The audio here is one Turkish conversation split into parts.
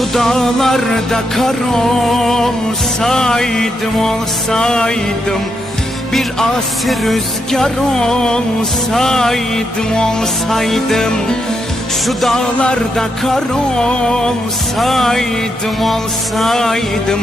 Şu dağlarda kar olsaydım olsaydım. Bir asi rüzgar olsaydım olsaydım. Şu dağlarda kar olsaydım olsaydım.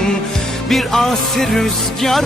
Bir asi rüzgar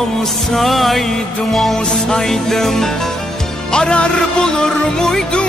olsaydım olsaydım. Arar bulur muydun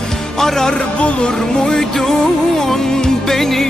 Arar bulur muydun beni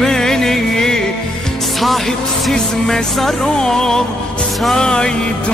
beni? Sahipsiz mezar olsaydım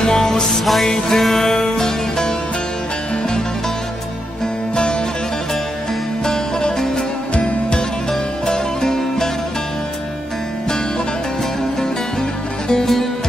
olsaydım. Şu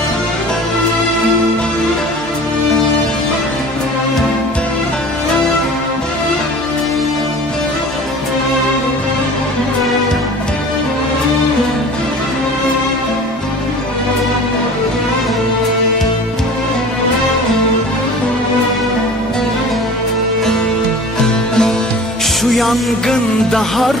yangında har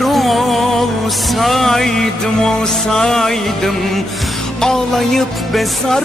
olsaydım olsaydım Ağlayıp bezar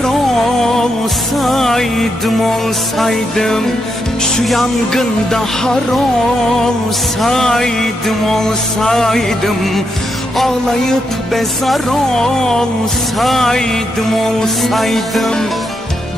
olsaydım olsaydım Şu yangında har olsaydım olsaydım Ağlayıp bezar olsaydım olsaydım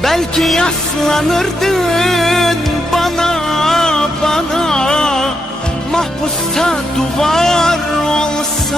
Belki yaslanırdın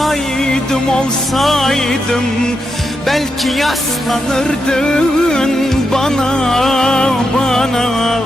olsaydım olsaydım Belki yaslanırdın bana bana.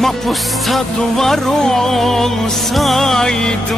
Mahpusta duvar olsaydım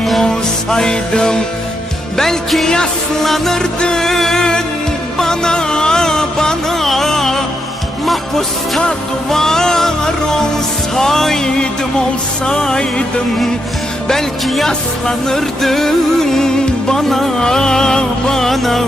olsaydım Belki yaslanırdın bana bana. Mahpusta duvar olsaydım olsaydım Belki yaslanırdın bana bana.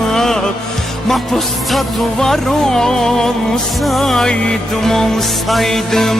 Mahpusta duvar olsaydım olsaydım.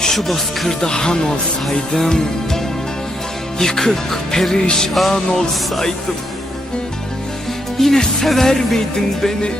Şu bozkırda han olsaydım Yıkık perişan olsaydım. Yine sever miydin beni?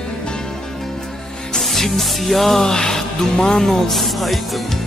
Simsiyah duman olsaydım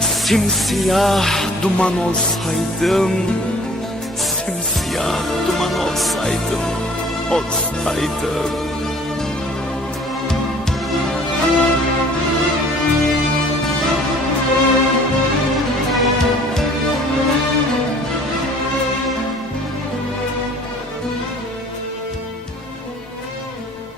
Simsiyah duman olsaydım Simsiyah duman olsaydım Olsaydım